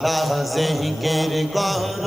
জিকির কর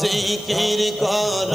জিকির কর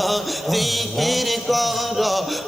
জিকির কর,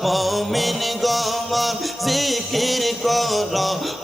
মমিন গমন জিকির কর,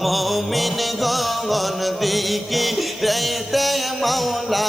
মমিন গমন দিকি রেতে মৌলা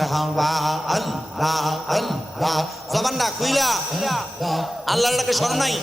মারহাবা আল্লাহ আল্লাহ জবান না কুইলা আল্লাহর ডাকে স্মরণ নাই?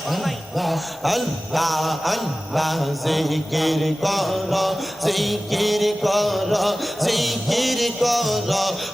আল্লাহ আল্লাহ, জিকির কর জিকির কর জিকির কর,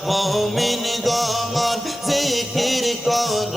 মমিন গগন, জিকির কর,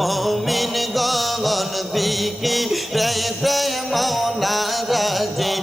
মমিন গগন দিকি রে রে মৌলা রাজি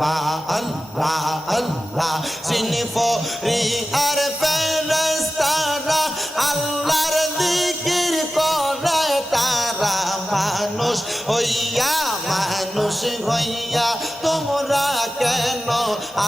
মারহাবা আল্লাহ আল্লাহ। সিনফরি আর ফেরেশতারা আল্লাহর জিকির করে, তারা মানুষ হইয়া মানুষ হইয়া, তোমরা কেন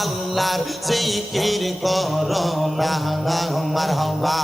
আল্লাহর জিকির করো না? মারহাবা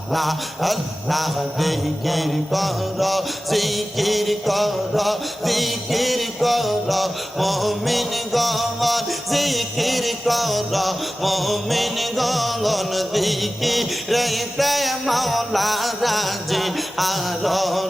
আল্লাহ আল্লাহ, জিকির করো জিকির করো জিকির করো। মুমিন গগন জিকির করো। মুমিন গগন দিকি রেতে মাওলা রাজি, আর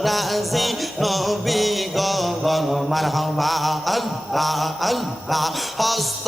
রাজি নবী গগন। মারহাবা, আল্লাহ আল্লাহ, হস্ত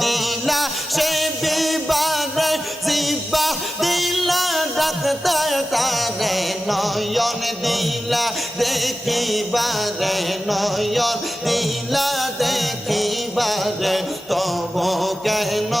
দিলা সে বিবারে দিলা দেখিবারে নয়ন দিলা দেখিবারে তব কেন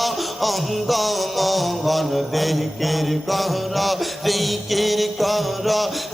অঙ্গ মগন দিকির কর দিকির কর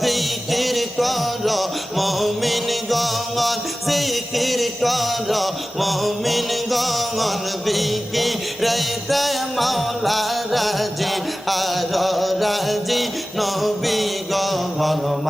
দিকির কর, মমিন গগন। জিকির কর, মমিন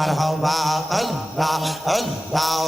মারহাবা আল্লাহ আল্লাহ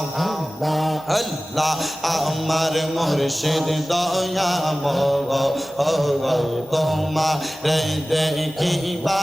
আল্লাহ আমার মুর্শিদ দয়া তোমার দেখিবা।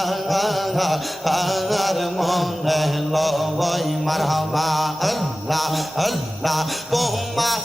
আর মনে লবই মারহাবা, আল্লাহ আল্লাহ। তোমার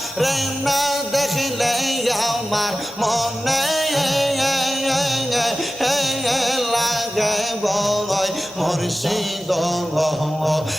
না দেখলে আমার মনে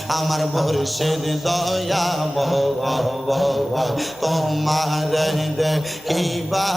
আমার মুর্শিদ দয়া তোমার দেখিবা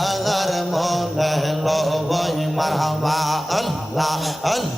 আগার মনে লবই মারহাবা আল্লাহ আল্লাহ।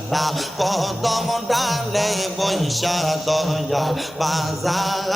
ডালে বৈশা দয়া বাজার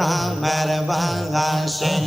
নামের বাঙা সেই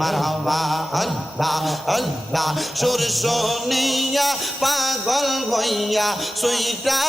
মারহাবা, আল্লাহ আল্লাহ। সুর শুনিয়া পাগল হইয়া, সুইটা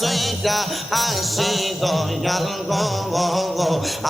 সুইটা আসি দয়াল গো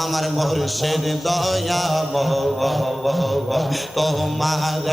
আমার মুর্শিদ দয়া গো গো তোমার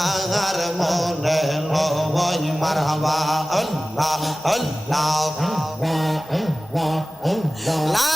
আর মনে লয় মারহাবা। আল্লাহ আল্লাহ। লা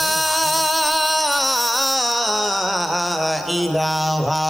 ইলাহা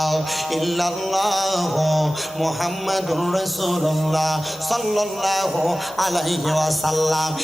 ইল্লাল্লাহ মুহাম্মাদুর রাসূলুল্লাহ